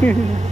Yeah.